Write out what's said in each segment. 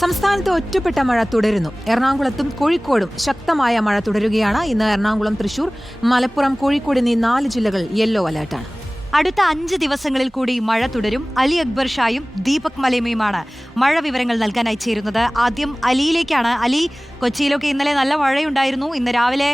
സംസ്ഥാനത്ത് ഒറ്റപ്പെട്ട മഴ തുടരുന്നു. എറണാകുളത്തും കോഴിക്കോടും ശക്തമായ മഴ തുടരുകയാണ്. ഇന്ന് എറണാകുളം തൃശൂർ മലപ്പുറം കോഴിക്കോട് എന്നീ നാല് ജില്ലകൾ യെല്ലോ അലർട്ടാണ്. അടുത്ത അഞ്ച് ദിവസങ്ങളിൽ കൂടി മഴ തുടരും. അലി അക്ബർ ഷായും ദീപക് മലേമയുമാണ് മഴ വിവരങ്ങൾ നൽകാനായി ചേരുന്നത്. ആദ്യം അലിയിലേക്കാണ്. അലി കൊച്ചിയിലൊക്കെ ഇന്നലെ നല്ല മഴയുണ്ടായിരുന്നു. ഇന്ന് രാവിലെ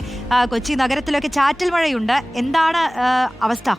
കൊച്ചി നഗരത്തിലൊക്കെ ചാറ്റൽ മഴയുണ്ട്. എന്താണ് അവസ്ഥ?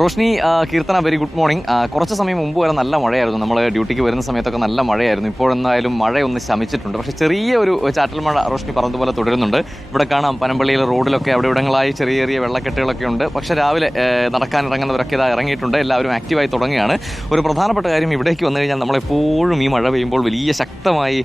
Roshni Keerthana very good morning കുറച്ച് സമയം മുമ്പ് വരെ നല്ല മഴയായിരുന്നു. നമ്മൾ ഡ്യൂട്ടിക്ക് വരുന്ന സമയത്തൊക്കെ നല്ല മഴയായിരുന്നു. ഇപ്പോൾ എന്തായാലും ഒന്ന് ശമിച്ചിട്ടുണ്ട്. പക്ഷേ ചെറിയ ഒരു ചാറ്റൽ മഴ റോഷ്നി പറഞ്ഞതുപോലെ തുടരുന്നുണ്ട്. ഇവിടെ കാണാം പനമ്പള്ളിയിലെ റോഡിലൊക്കെ അവിടെ ഇവിടങ്ങളായി ചെറിയ ചെറിയ വെള്ളക്കെട്ടുകളൊക്കെ ഉണ്ട്. പക്ഷേ രാവിലെ നടക്കാൻ ഇറങ്ങുന്നവരൊക്കെ ഇതാ ഇറങ്ങിയിട്ടുണ്ട്. എല്ലാവരും ആക്റ്റീവായി തുടങ്ങുകയാണ്. ഒരു പ്രധാനപ്പെട്ട കാര്യം ഇവിടേക്ക് വന്നു കഴിഞ്ഞാൽ നമ്മളെപ്പോഴും ഈ മഴ പെയ്യുമ്പോൾ വലിയ ശക്തമായി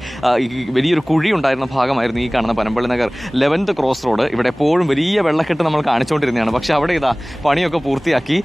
വലിയൊരു കുഴി ഉണ്ടായിരുന്ന ഭാഗമായിരുന്നു ഈ കാണുന്ന Panampilly Nagar eleventh cross road. ഇവിടെ എപ്പോഴും വലിയ വെള്ളക്കെട്ട് നമ്മൾ കാണിച്ചുകൊണ്ടിരുന്നതാണ്. പക്ഷേ അവിടെ ഇതാ പണിയൊക്കെ പൂർത്തിയാക്കി.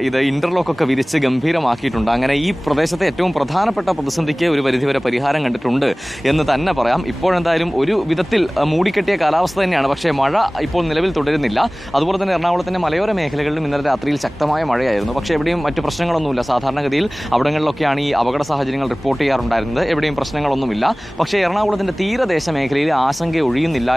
ഇത് ഇന്റർലോക്ക് ഒക്കെ വിരിച്ച് ഗംഭീരമാക്കിയിട്ടുണ്ട്. അങ്ങനെ ഈ പ്രദേശത്തെ ഏറ്റവും പ്രധാനപ്പെട്ട പ്രതിസന്ധിക്ക് ഒരു പരിധിവരെ പരിഹാരം കണ്ടിട്ടുണ്ട് എന്ന് തന്നെ പറയാം. ഇപ്പോഴെന്തായാലും ഒരു വിധത്തിൽ മൂടിക്കെട്ടിയ കാലാവസ്ഥ തന്നെയാണ്. പക്ഷേ മഴ ഇപ്പോൾ നിലവിൽ തുടരുന്നില്ല. അതുപോലെ തന്നെ എറണാകുളത്തിന്റെ മലയോര മേഖലകളിലും ഇന്നലെ രാത്രിയിൽ ശക്തമായ മഴയായിരുന്നു. പക്ഷേ എവിടെയും മറ്റ് പ്രശ്നങ്ങളൊന്നുമില്ല. സാധാരണഗതിയിൽ അവിടങ്ങളിലൊക്കെയാണ് ഈ അപകട സാഹചര്യങ്ങൾ റിപ്പോർട്ട് ചെയ്യാറുണ്ടായിരുന്നത്. എവിടെയും പ്രശ്നങ്ങളൊന്നുമില്ല. പക്ഷേ എറണാകുളത്തിന്റെ തീരദേശ മേഖലയിൽ ആശങ്ക ഒഴിയുന്നില്ല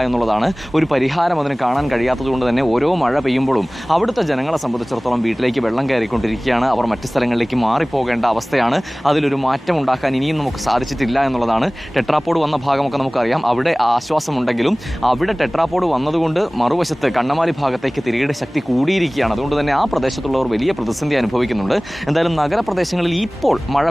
എന്നുള്ളതാണ് ഒരു പരിഹാരം അതിന് കാണാൻ കഴിയാത്തതുകൊണ്ട് തന്നെ ഓരോ മഴ പെയ്യുമ്പോഴും അവിടുത്തെ ജനങ്ങളെ സംബന്ധിച്ചിടത്തോളം വീട്ടിലേക്ക് വെള്ളം കയറിക്കൊണ്ടിരിക്കുകയാണ്. അവർ മറ്റ് സ്ഥലങ്ങളിലേക്ക് മാറിപ്പോകേണ്ട അവസ്ഥയാണ്. അതിലൊരു മാറ്റം ഉണ്ടാക്കാൻ ഇനിയും നമുക്ക് സാധിച്ചിട്ടില്ല എന്നുള്ളതാണ്. ടെട്രാപ്പോഡ് വന്ന ഭാഗമൊക്കെ നമുക്കറിയാം. അവിടെ ആശ്വാസമുണ്ടെങ്കിലും അവിടെ ടെട്രാപ്പോഡ് വന്നതുകൊണ്ട് മറുവശത്ത് കണ്ണമാലി ഭാഗത്തേക്ക് തിരയുടെ ശക്തി കൂടിയിരിക്കുകയാണ്. അതുകൊണ്ട് തന്നെ ആ പ്രദേശത്തുള്ളവർ വലിയ പ്രതിസന്ധി അനുഭവിക്കുന്നുണ്ട്. എന്തായാലും നഗരപ്രദേശങ്ങളിൽ ഇപ്പോൾ മഴ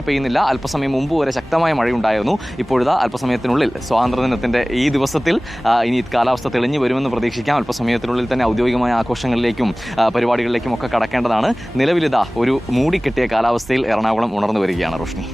പെയ്യുന്നില്ല. അല്പസമയം മുമ്പ് വരെ ശക്തമായ മഴയുണ്ടായിരുന്നു. ഇപ്പോഴത്തെ അല്പസമയത്തിനുള്ളിൽ സ്വാതന്ത്ര്യദിനത്തിന്റെ ഈ ദിവസത്തിൽ ഇനി കാലാവസ്ഥ തെളിഞ്ഞു വരുമെന്ന് പ്രതീക്ഷിക്കാം. അല്പസമയത്തിനുള്ളിൽ തന്നെ ഔദ്യോഗികമായ ആഘോഷങ്ങളിലേക്കും പരിപാടികളിലേക്കും ഒക്കെ കടക്കേണ്ടതാണ്. നിലവിലിതാ ഒരു മൂടിക്കെട്ടിയ കാലാവസ്ഥയിൽ എറണാകുളം ഉണർന്നു വരികയാണ് റോഷ്നി.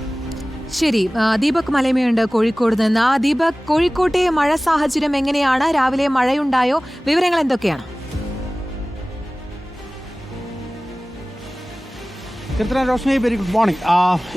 ശരി ദീപക് മലമയുണ്ട് കോഴിക്കോട് നിന്ന്. ആ ദീപക് കോഴിക്കോട്ടെ മഴ സാഹചര്യം എങ്ങനെയാണ്? രാവിലെ മഴയുണ്ടായോ? വിവരങ്ങൾ എന്തൊക്കെയാണ്? Keerthana Roshni very good morning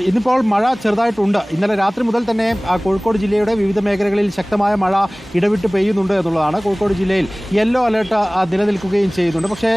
ഇന്നിപ്പോൾ മഴ ചെറുതായിട്ടുണ്ട്. ഇന്നലെ രാത്രി മുതൽ തന്നെ കോഴിക്കോട് ജില്ലയുടെ വിവിധ മേഖലകളിൽ ശക്തമായ മഴ ഇടവിട്ട് പെയ്യുന്നുണ്ട് എന്നുള്ളതാണ് കോഴിക്കോട് ജില്ലയിൽ യെല്ലോ അലേർട്ട് നിലനിൽക്കുകയും ചെയ്യുന്നുണ്ട്. പക്ഷേ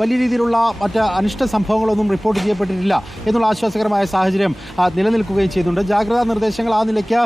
വലിയ രീതിയിലുള്ള മറ്റ് അനിഷ്ട സംഭവങ്ങളൊന്നും റിപ്പോർട്ട് ചെയ്യപ്പെട്ടിട്ടില്ല എന്നുള്ള ആശ്വാസകരമായ സാഹചര്യം നിലനിൽക്കുകയും ചെയ്യുന്നുണ്ട്. ജാഗ്രതാ നിർദ്ദേശങ്ങൾ ആ നിലയ്ക്ക്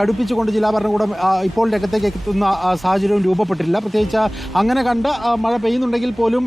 കടുപ്പിച്ചുകൊണ്ട് ജില്ലാ ഭരണകൂടം ഇപ്പോൾ രംഗത്തേക്ക് എത്തുന്ന സാഹചര്യവും രൂപപ്പെട്ടിട്ടില്ല. പ്രത്യേകിച്ച് അങ്ങനെ കണ്ട് മഴ പെയ്യുന്നുണ്ടെങ്കിൽ പോലും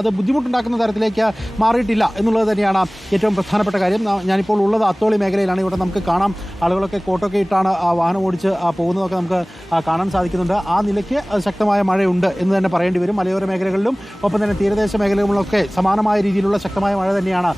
അത് ബുദ്ധിമുട്ടുണ്ടാക്കുന്ന തരത്തിലേക്ക് മാറിയിട്ടില്ല എന്നുള്ളത് തന്നെയാണ് ഏറ്റവും പ്രധാനപ്പെട്ട കാര്യം ഞാനിപ്പോൾ ഉള്ളത് അത്തോളി മേഖലയിലാണ്. ഇവിടെ നമുക്ക് കാണാം. ആളുകളൊക്കെ കോട്ടൊക്കെ ഇട്ടാണ് വാഹനം ഓടിച്ച് പോകുന്നതൊക്കെ നമുക്ക് കാണാൻ സാധിക്കുന്നുണ്ട്. ആ നിലയ്ക്ക് ശക്തമായ മഴയുണ്ട് എന്ന് തന്നെ പറയേണ്ടി വരും. മലയോര മേഖലകളിലും ഒപ്പം തന്നെ തീരദേശ മേഖലകളിലൊക്കെ സമാനമായ രീതിയിലുള്ള ശക്തമായ മഴ തന്നെയാണ്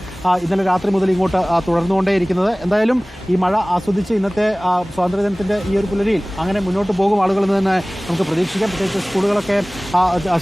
ഇന്നലെ രാത്രി മുതൽ ഇങ്ങോട്ട് തുടർന്നുകൊണ്ടേയിരിക്കുന്നത്. എന്തായാലും ഈ മഴ ആസ്വദിച്ച് ഇന്നത്തെ സ്വാതന്ത്ര്യദിനത്തിന്റെ ഈ ഒരു പുലരിയിൽ അങ്ങനെ മുന്നോട്ട് പോകും ആളുകൾ എന്ന് തന്നെ നമുക്ക് പ്രതീക്ഷിക്കാം. പ്രത്യേകിച്ച് സ്കൂളുകളൊക്കെ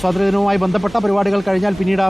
സ്വാതന്ത്ര്യദിനവുമായി ബന്ധപ്പെട്ട പരിപാടികൾ കഴിഞ്ഞാൽ പിന്നീട്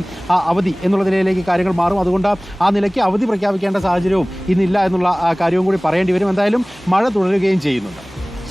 അവധി എന്നുള്ള നിലയിലേക്ക് കാര്യങ്ങൾ മാറും. അതുകൊണ്ട് ആ നിലയ്ക്ക് അവധി പ്രഖ്യാപിക്കേണ്ട സാഹചര്യവും ഇന്നില്ല എന്നുള്ള കാര്യവും കൂടി പറയേണ്ടി വരും. എന്തായാലും മഴ തുടരുകയും ചെയ്യുന്നുണ്ട്.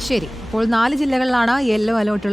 ശരി. അപ്പോൾ നാല് ജില്ലകളിലാണ് യെല്ലോ അലേർട്ട്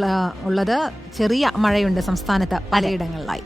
ഉള്ളത്. ചെറിയ മഴയുണ്ട് സംസ്ഥാനത്ത് പലയിടങ്ങളിലായി.